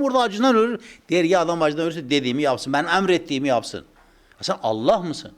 Burada acından ölür. Der ya adam acından ölürse dediğimi yapsın. Ben emrettiğimi yapsın. Ya sen Allah mısın?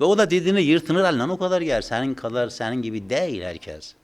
Ve o da dediğini yırtınır elinden o kadar yer. Senin kadar senin gibi değil herkes.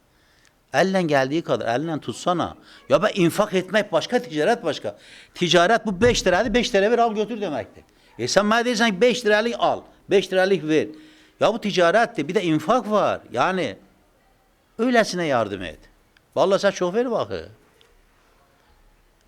Elden geldiği kadar elinden tutsana. Ya ben infak etmek başka, ticaret başka. Ticaret bu 5 liraydı 5 lira ver al götür demektir. E sen bana dersen ki 5 liralık al. 5 liralık ver. Ya bu ticaretti. Bir de infak var. Yani öylesine yardım et. Vallahi sen şoför bakı.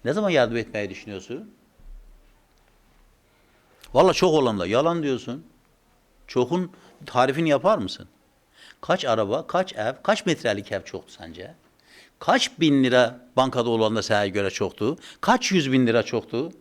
Ne zaman yardım etmeyi düşünüyorsun? Vallahi çok olanla yalan diyorsun. Çokun tarifini yapar mısın? Kaç araba, kaç ev, kaç metrelik ev çoktu sence? Kaç bin lira bankada olan da sana göre çoktu? Kaç yüz bin lira çoktu?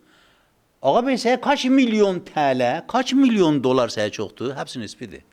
Ağa bey sana kaç milyon TL, kaç milyon dolar sana çoktu? Hepsini ispidi.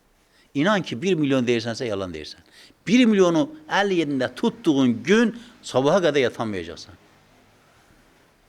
İnan ki bir milyon değilsense yalan değilsen. Bir milyonu el yerinde tuttuğun gün sabaha kadar yatamayacaksın.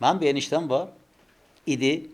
Ben bir eniştem var. idi.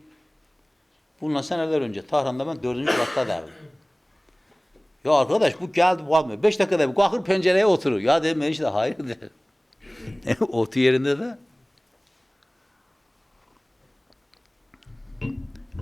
Bundan seneler önce Tahran'da ben dördüncü katta derdim. Ya arkadaş bu geldi bu almıyor. Beş dakikada bir kalkır pencereye oturur. Ya dedim enişte hayır de. Otu yerinde de.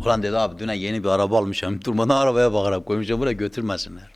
Ulan dedi abi düne yeni bir araba almışım. Durmadan arabaya bakarak koymuşum buraya götürmesinler.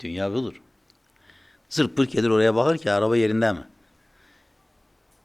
Dünya budur. Zırt gelir oraya bakar ki araba yerinde mi?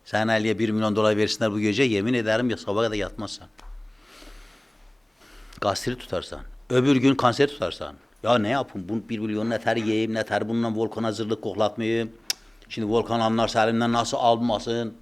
Sen Ali'ye bir milyon dolar versinler bu gece yemin ederim ya sabaha kadar yatmazsan. Gastrit tutarsan. Öbür gün kanser tutarsan. Ya ne yapayım? Bu bir milyon neter yiyeyim, neter bununla volkan hazırlık koklatmayayım. Şimdi volkan anlarsa elimden nasıl almasın?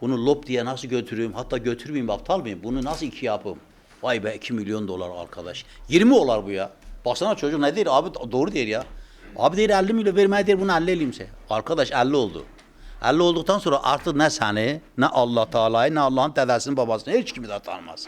Bunu lop diye nasıl götüreyim? Hatta götürmeyeyim, aptal mıyım? Bunu nasıl iki yapayım? Vay be 2 milyon dolar arkadaş. 20 olar bu ya. Baksana çocuk ne der abi doğru der ya. Abi der 50 milyon vermeye der bunu 50 elimse. Arkadaş 50 oldu. 50 olduktan sonra artık ne seni, ne Allah Teala'yı, ne Allah'ın dedesini, babasını hiç kimi de tanımaz.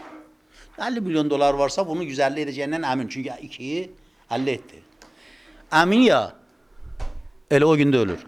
50 milyon dolar varsa bunu güzelliği edeceğinden emin. Çünkü ikiyi halletti. Emin ya, ele o günde ölür.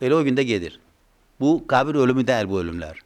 Ele o günde gelir. Bu kabir ölümü değil bu ölümler.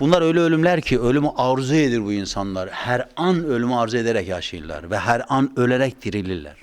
Bunlar öyle ölümler ki ölümü arzu edir bu insanlar. Her an ölümü arzu ederek yaşayırlar ve her an ölerek dirilirler.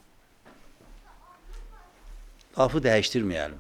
Lafı değiştirmeyelim.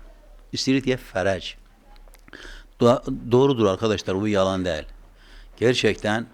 İstirit ye ferec. Do- doğrudur arkadaşlar bu yalan değil. Gerçekten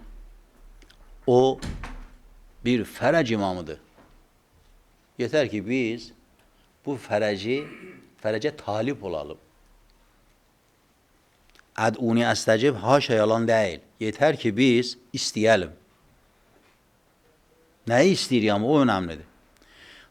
o bir ferec imamıdır. Yeter ki biz bu fereci, ferece talip olalım. Ad'uni estecib haşa yalan değil. Yeter ki biz isteyelim. Neyi istiyor ama o önemlidir.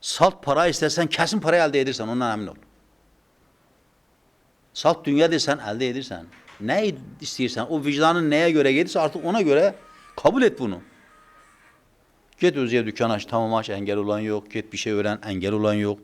Salt para istesen kesin para elde edirsen ondan emin ol. Salt dünya desen elde edirsen. Ne istiyorsan o vicdanın neye göre gelirse artık ona göre kabul et bunu. Git özeye dükkan aç tamam aç engel olan yok. Git bir şey öğren engel olan yok.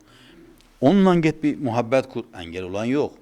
Onunla git bir muhabbet kur engel olan yok.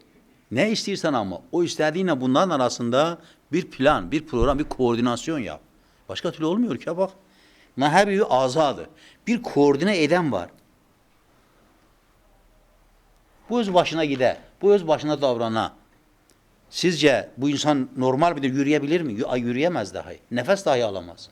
Ne istiyorsan ama o istediğinle bunların arasında bir plan, bir program, bir koordinasyon yap. Başka türlü olmuyor ki bak. Mehebi azadı. Bir koordine eden var. Bu öz başına gider. Bu öz başına davrana. Sizce bu insan normal bir de yürüyebilir mi? Ay yürüyemez dahi. Nefes dahi alamaz.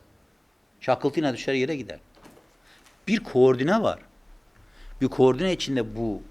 Şakıltıyla düşer yere gider. Bir koordine var. Bir koordine içinde bu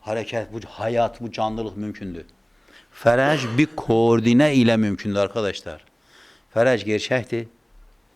hareket, bu hayat, bu canlılık mümkündür. Feraj bir koordine ile mümkündür arkadaşlar. Feraj gerçekti,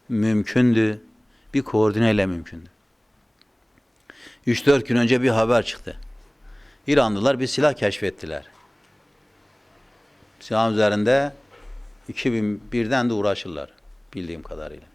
mümkündü, bir koordine ile mümkündü. 3-4 gün önce bir haber çıktı. İranlılar bir silah keşfettiler. Silahın üzerinde 2001'den de uğraşırlar bildiğim kadarıyla.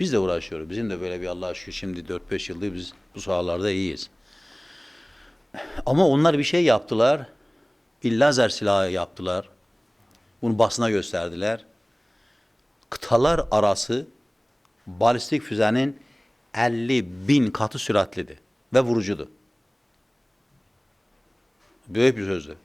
Biz de uğraşıyoruz. Bizim de böyle bir Allah'a şükür şimdi 4-5 yıldır biz bu sahalarda iyiyiz. Ama onlar bir şey yaptılar. Bir lazer silahı yaptılar. Bunu basına gösterdiler. Kıtalar arası balistik füzenin 50 bin katı süratlidir ve vurucudu. Büyük bir sözdü.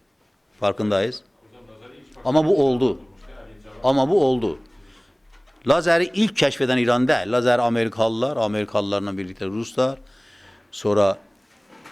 Farkındayız. Ama bu oldu. Ama bu oldu. Lazeri ilk keşfeden İran değil. Lazer Amerikalılar, Amerikalılarla birlikte Ruslar. Sonra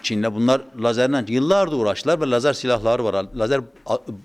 Çin'de bunlar lazerle yıllardır uğraştılar ve lazer silahları var. Lazer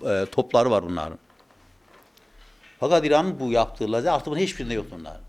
e, topları var bunların. Fakat İran'ın bu yaptığı lazer artık bunun hiçbirinde yok bunların.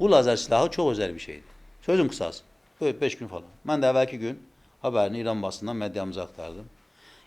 Bu lazer silahı çok özel bir şeydi. Sözüm kısası. Böyle beş gün falan. Ben de evvelki gün haberini İran basından medyamıza aktardım.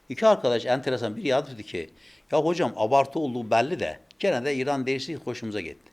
İki arkadaş enteresan bir yazdı dedi ki ya hocam abartı olduğu belli de gene de İran dersi hoşumuza gitti.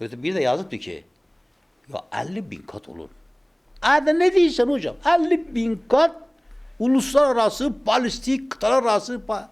Öte bir de yazıptı ki ya 50 bin kat olur. Hadi ne diyorsun hocam? 50 bin kat uluslararası balistik kıtalar arası ba-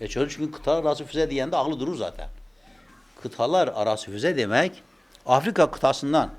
e çocuk çünkü kıtalar arası füze diyende aklı durur zaten. Kıtalar arası füze demek Afrika kıtasından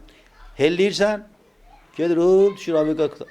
helliysen gelir hop düşür kıta.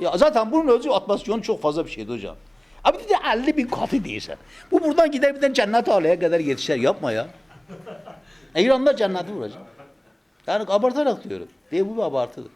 Ya zaten bunun özü atmasyonu çok fazla bir şeydi hocam. Abi bir de 50 bin katı değilsen. Bu buradan gider bir de cennet alaya kadar yetişer. Yapma ya. İran'da cenneti vuracak. Yani abartarak diyorum. Diye bu bir abartıdır.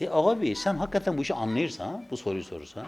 E abi sen hakikaten bu işi anlıyorsan, ha, bu soruyu sorursan.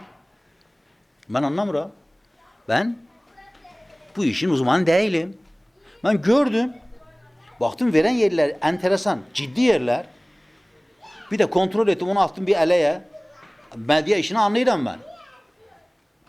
Ben anlamıyorum. Ben bu işin uzmanı değilim. Ben gördüm. Baktım veren yerler enteresan, ciddi yerler. Bir de kontrol ettim, onu attım bir eleye. Medya işini anlıyorum ben.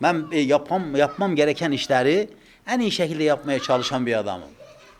Ben e, yapam, yapmam gereken işleri en iyi şekilde yapmaya çalışan bir adamım.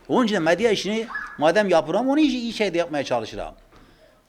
Onun için medya işini madem yapıram, onu iyi, iyi şekilde yapmaya çalışırım.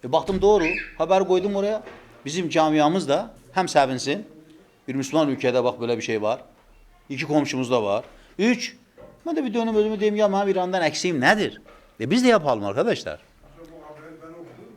E, baktım doğru, haber koydum oraya. Bizim camiamız da hem sevinsin, bir Müslüman ülkede bak böyle bir şey var. İki komşumuz da var. Üç, ben de bir dönüm özümü diyeyim ya ben İran'dan eksiğim nedir? E biz de yapalım arkadaşlar. Hocam bu haberi ben okudum.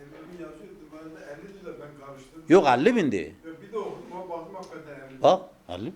50 bin yazıyordu. Ben de 50 lira ben karıştırdım. Yok 50 bindi. Ve bir de okudum. ama Baktım hakikaten 50 bin. Bak 50.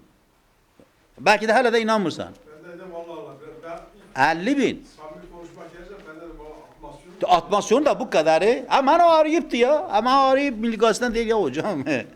Belki de hala da inanmırsan. Ben de dedim Allah Allah. Ben, ben ilk 50 bin. samimi konuşmak gerekirse ben dedim bana atmasyon. Atmasyon da bu kadarı. Hemen o arayıptı ya. Hemen arayıp Milli değil ya hocam. Şey.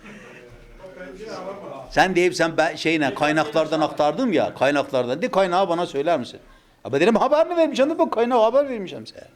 Sen deyip sen ben şeyle kaynaklardan aktardım ya. Kaynaklardan. De kaynağı bana söyler misin? Abi dedim haber mi de Bu kaynağı haber vermişim size.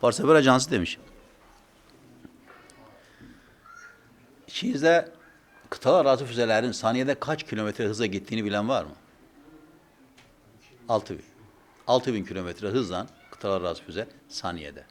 Farsever Ajansı demiş. İçinizde kıtalar arası füzelerin saniyede kaç kilometre hıza gittiğini bilen var mı? 6000. 6000 kilometre hızla kıtalar arası füze saniyede.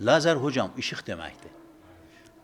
Lazer hocam ışık demekti.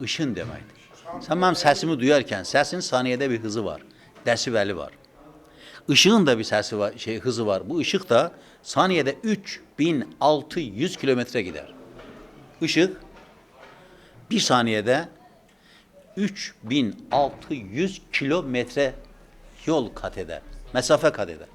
Işın demekti. Sen benim sesimi duyarken sesin saniyede bir hızı var. Desibeli var. Işığın da bir sesi var, şey hızı var. Bu ışık da saniyede 3600 kilometre gider. Işık bir saniyede 3600 kilometre yol kat eder. Mesafe kat eder.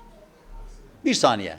Bir saniye.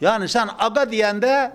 Yani sen aga diyende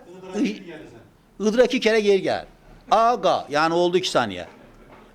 Iğdır'a iki kere geri gel. Aga yani oldu iki saniye.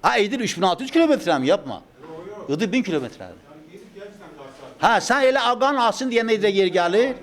Ha Eğdir 3600 kilometre mi yapma. Iğdır 1000 kilometre. Ha sen öyle agan alsın diye Eğdir'e geri gelir.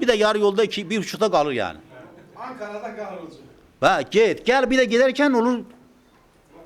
Bir de yarı yolda iki, bir buçukta kalır yani. Ankara'da kahrolacak. Ha git gel bir de giderken olur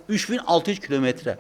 3600 kilometre.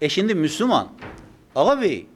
E şimdi Müslüman. Bey.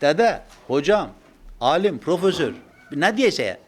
Dede, hocam, alim, profesör. Ne diyese.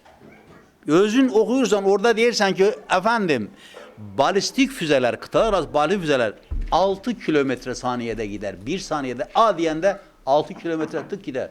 Özün okuyorsan orada dersen ki efendim balistik füzeler, kıtalar arası balistik füzeler 6 kilometre saniyede gider. Bir saniyede A diyende 6 kilometre tık gider.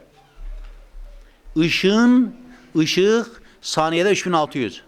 Işığın, ışık saniyede 3600.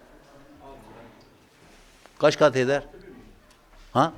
Kaç kat eder? Ha?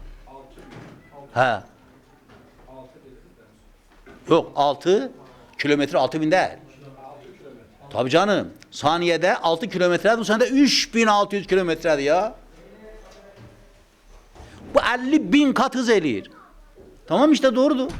Ha. Yok 6 kilometre 6000 değil. Tabii canım. Saniyede 6 kilometre bu senede 3600 kilometredi ya. Bu 50 bin kat hız eləyir. Tamam işte doğrudur.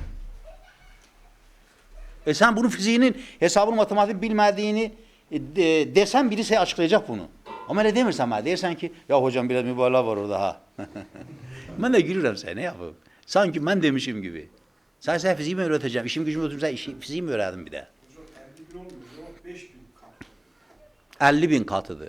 E sen bunun fiziğinin hesabını matematik bilmediğini e, de, desen birisi açıklayacak bunu. Ama öyle demirsen bana dersen ki ya hocam biraz mübalağa var orada ha. ben de gülürüm sen ne yapayım. Sanki ben demişim gibi. Sen sen fiziği mi öğreteceğim? İşim öğreteceğim. Sen işi, fiziği mi öğrendin bir de? Hocam 50 bin olmuyor. O 5 bin kat. 50 bin katıdır.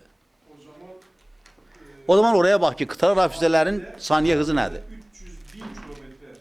O zaman oraya bak ki kıtalar füzelerin saniye hızı nedir? 300 bin kilometre.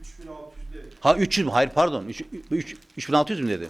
3600 değil. Ha 300 mü? Hayır pardon. 3, 3, 3600 mü dedi?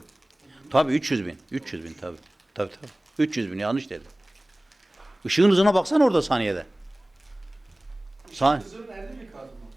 Tabii 300 bin. 300 bin tabii. Tabii tabii. 300 bin yanlış dedi. Işığın hızına baksana orada saniyede. San Hızının 50 bin katı mı?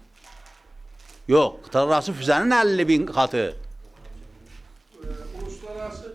Yok. Kıtalar arası füzenin 50 bin katı. Ee, uluslararası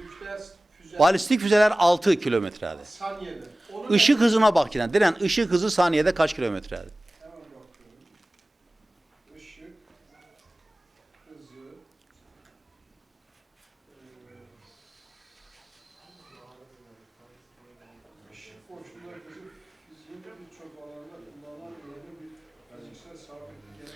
Lüktes füze Balistik füzeler 6 kilometrede. saniyede. Işık hızına bak yine. Diren ışık hızı saniyede kaç kilometrede?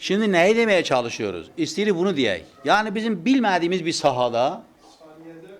Şimdi neyi demeye çalışıyoruz? İstiri bunu diyek. Yani bizim bilmediğimiz bir sahada,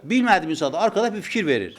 bilmediğimiz sahada arkadaş bir fikir verir.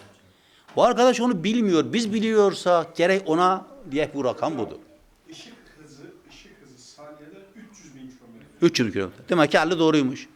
Bu arkadaş onu bilmiyor. Biz biliyorsa gerek ona diyek bu rakam budur. ışık hızı, ışık hızı saniyede 300 bin kilometre. 300 kilometre. Demek ki 50 doğruymuş.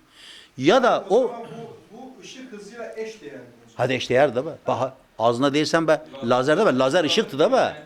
Ya da O o bu, bu ışık hızıyla eş değerli. hadi işte yer de be. Bak ağzına değilsen be. Lazer de be. Lazer ışıktı da be.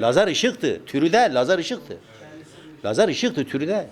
Lazer ışıktı. Türü de lazer ışıktı. Lazer ışıktı türü de.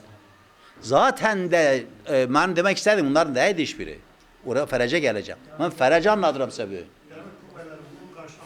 Zaten de e, ben demek istedim bunların neydi hiçbiri. Oraya ferece geleceğim. Ben ferece anlatıram size.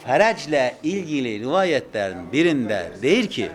Ferecle ilgili rivayetlerin birinde değil ki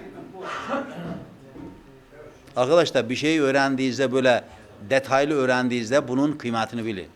Arkadaşlar bir şey öğrendiğinizde böyle detaylı öğrendiğinizde bunun kıymetini bilin.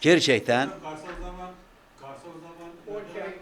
Gerçekten Karsal zaman, Karsal zaman 10 kere.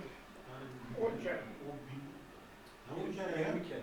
10 kere. Ne 10 kere ya? 20 kere.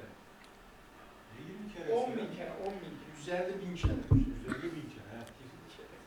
Ne 20 kere? 10 bin kere. 10 150 bin kere. 150 bin kere. he.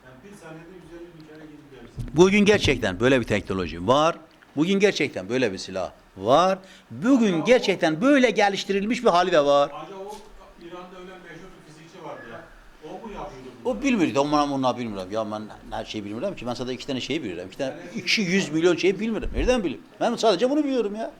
Yani bir saniyede 150 bin kere gidip gelirsin. bugün gerçekten böyle bir teknoloji var. Bugün gerçekten böyle bir silah var. Bugün gerçekten böyle geliştirilmiş bir hali de var. Acaba o İran'da ölen meşhur bir fizikçi vardı ya. O mu yapıyordu bunu? O bilmiyor. Tamam onu bilmiyorum. Ya ben her şeyi bilmiyorum ki. Ben sadece iki tane şeyi biliyorum. İki tane 200 milyon şeyi bilmiyorum. Nereden bileyim? Ben sadece bunu biliyorum ya.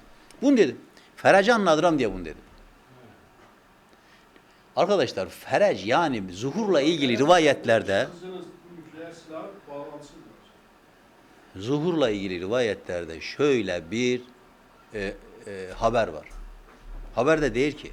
Bunu dedim. Feracı anladıram diye bunu dedim. Arkadaşlar ferac yani zuhurla ilgili rivayetlerde zuhurla ilgili rivayetlerde şöyle bir e, e, haber var. Haber de değil ki.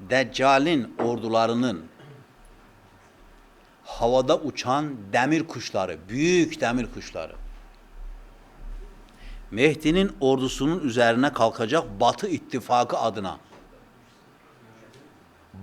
Deccal'in ordularının havada uçan demir kuşları, büyük demir kuşları. Mehdi'nin ordusunun üzerine kalkacak Batı ittifakı adına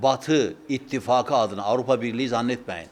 Batı ittifakı adına Avrupa Birliği zannetmeyin.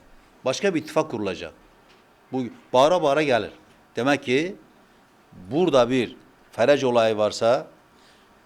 Başka bir ittifak kurulacak. Bu bağıra bağıra gelir. Demek ki burada bir ferec olayı varsa,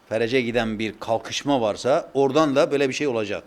ferece giden bir kalkışma varsa oradan da böyle bir şey olacak.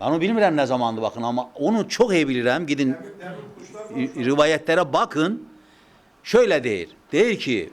Ben onu bilmiyorum ne zamandı bakın ama onu çok iyi bilirim. Gidin rivayetlere bakın. Şöyle değil. Değil ki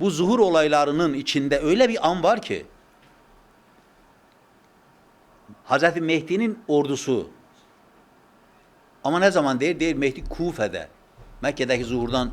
bu zuhur olaylarının içinde öyle bir an var ki Hazreti Mehdi'nin ordusu ama ne zaman değil? Değil Mehdi Kufe'de. Mekke'deki zuhurdan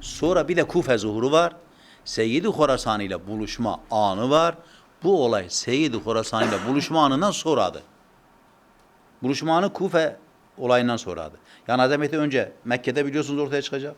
sonra bir de Kufe zuhuru var. Seyyid-i Horasan ile buluşma anı var. Bu olay Seyyid-i Horasan ile buluşma anından sonradı. Buluşma anı Kufe olayından sonradı. Yani Hazreti Mehdi önce Mekke'de biliyorsunuz ortaya çıkacak.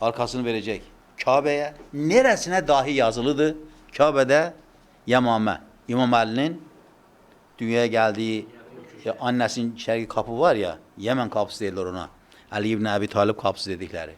Arkasını verecek. Kabe'ye neresine dahi yazılıdı? Kabe'de Yemame. İmam Ali'nin dünyaya geldiği ya annesinin şerki kapı var ya Yemen kapısı dediler ona. Ali İbni Abi Talib kapısı dedikleri.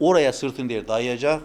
Oraya sırtını diye dayayacak.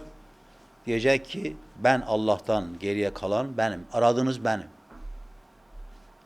Diyecek ki ben Allah'tan geriye kalan benim. Aradığınız benim.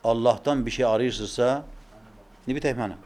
Allah'tan bir şey arıyorsa ne bir benim.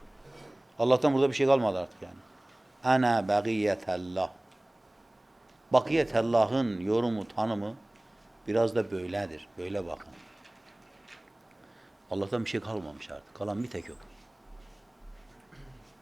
Allah'tan burada bir şey kalmadı artık yani. Ana bagiyetellah. Bakiyetellah'ın yorumu, tanımı biraz da böyledir. Böyle bakın. Allah'tan bir şey kalmamış artık. Kalan bir tek yok.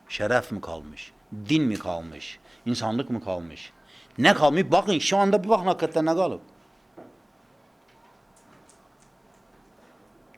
Şeref mi kalmış? Din mi kalmış? İnsanlık mı kalmış? Ne kalmış? Bakın şu anda bir bakın hakikaten ne kalıp.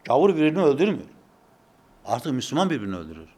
Gavur birini öldürmüyor. Artık Müslüman birbirini öldürür.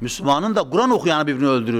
Müslümanın da Kur'an okuyanı birbirini öldürür.